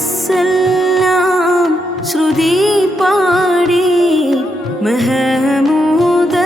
മനസ്സെല്ലാം ശ്രുതി പാടി. മഹമൂദർ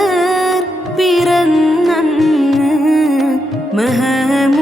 പിറന്നു മഹമൂദർ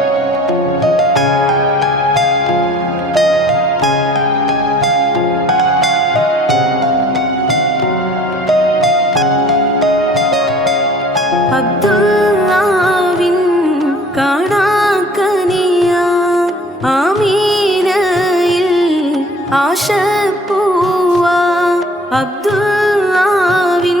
അബ്ദുല്ലാവിൻ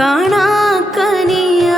കാണാക്കനിയ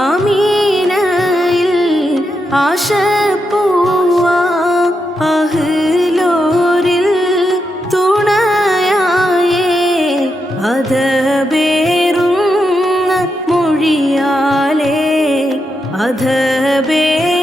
ആമീനയിൽ തുണയായേ അതബേറുന്ന മൊഴിയാലേ അതബേറുന്ന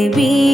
നബിമുത്ത്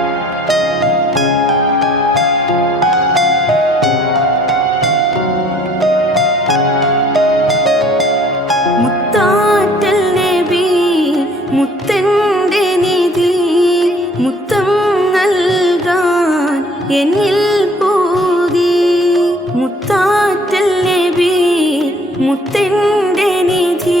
മുത്തന്റെ നിധി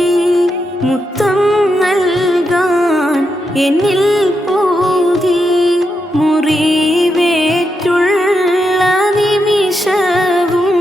മുത്തം നൽകാൻ എന്നിൽ പൂതി മുറിവേറ്റുള്ള നിമിഷവും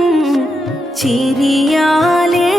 ചിരിയാലേ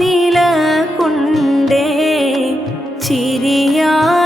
നില കൊണ്ടേ നിലകൊണ്ടേ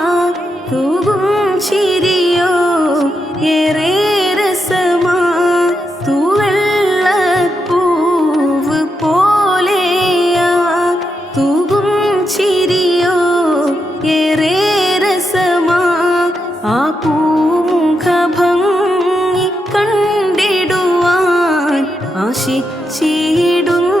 ആശിച്ചിടുന്നു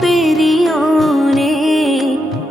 പെരിയോനെ.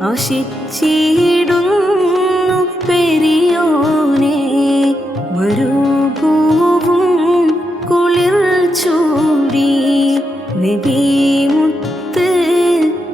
ആശിച്ചിടുന്നു പെരിയോനെ. വരൂ പൂവും കുളിർ ചൂടി നബിമുത്ത്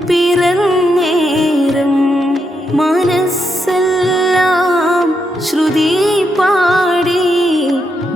പിറന്നേരം മനസ്സെല്ലാം ശ്രുതി പാടി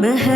ബഹ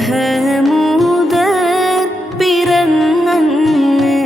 മഹമൂദർ പിറന്നന്ന്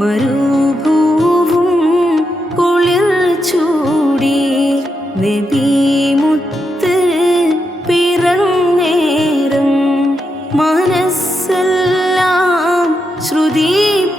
മരുഭൂവും കുളിർ ചൂടി നദിമുത്ത് പിറന്നേരം മനസ്സെല്ലാം ശ്രുതി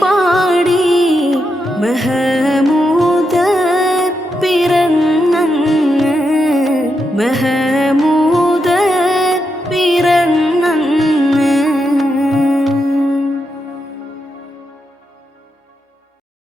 പാടി മഹമൂദർ പിറന്നന്ന് മഹ